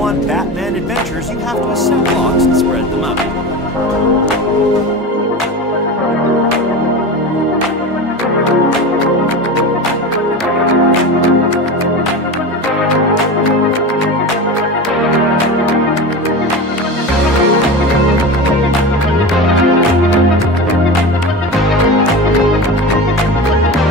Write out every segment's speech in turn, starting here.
want Batman adventures, you have to assemble blocks and spread them out.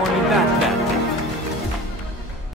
metropolitana.